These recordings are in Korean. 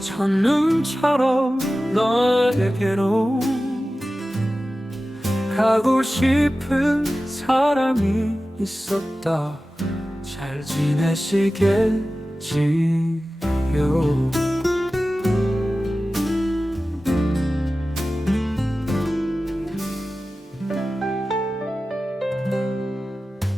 첫눈처럼 너에게로 가고 싶은 사람이 있었다. 잘 지내시겠지요?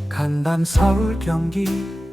간담 서울 경기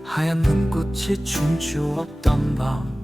하얀 눈꽃이 춤추었던 밤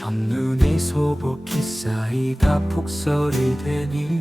첫눈이 소복히 쌓이다 폭설이 되니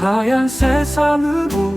하얀 세상으로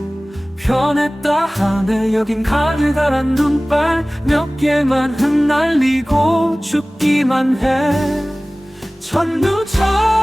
변했다 하네 여긴 가느다란 눈발 몇 개만 흩날리고 죽기만 해. 첫눈처럼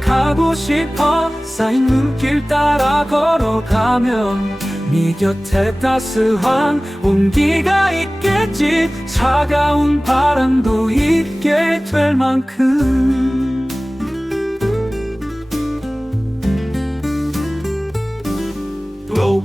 가고 싶어. 쌓인 눈길 따라 걸어가면 네 곁에 따스한 온기가 있겠지. 차가운 바람도 있게 될 만큼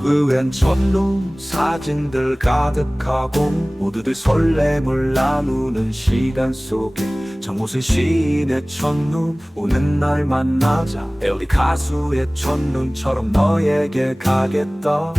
블로그엔 첫눈 사진들 가득하고 모두들 설렘을 나누는 시간 속에 정호승 시인의 첫눈 오는 날 만나자. 에어리 가수의 첫눈처럼 너에게 가겠다.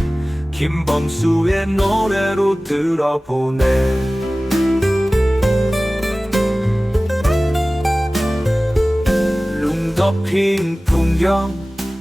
김범수의 노래로 들어보네 눈 덮인 풍경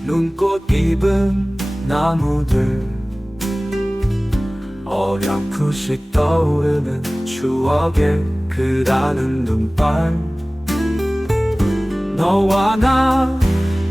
눈꽃 입은 나무들. 어렴풋이 떠오르는 추억의 그라는 눈발. 너와 나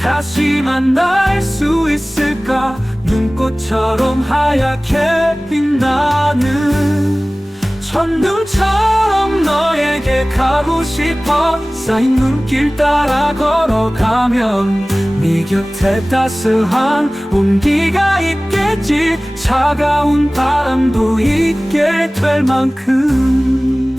다시 만날 수 있을까? 눈꽃처럼 하얗게 빛나는 첫눈처럼 너에게 가고 싶어. 쌓인 눈길 따라 걸어가면 네 곁에 따스한 온기가 있겠지. 차가운 바람도 있게 될 만큼.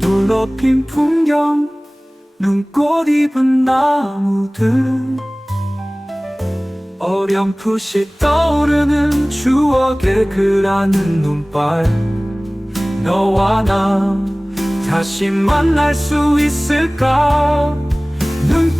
둘러핀 풍경 눈꽃 입은 나무들. 어렴풋이 떠오르는 추억의 그라는 눈발. 너와 나 다시 만날 수 있을까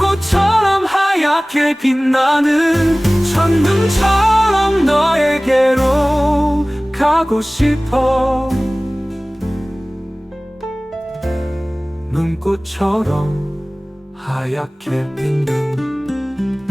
눈꽃처럼 하얗게 빛나는 첫눈처럼 너에게로 가고 싶어. 눈꽃처럼 하얗게 빛는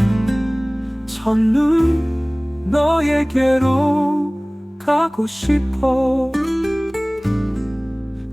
첫눈 너에게로 가고 싶어.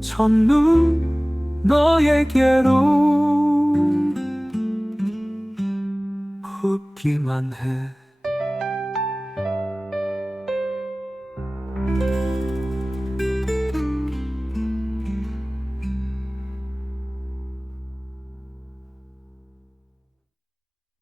첫눈 너에게로 웃기만 해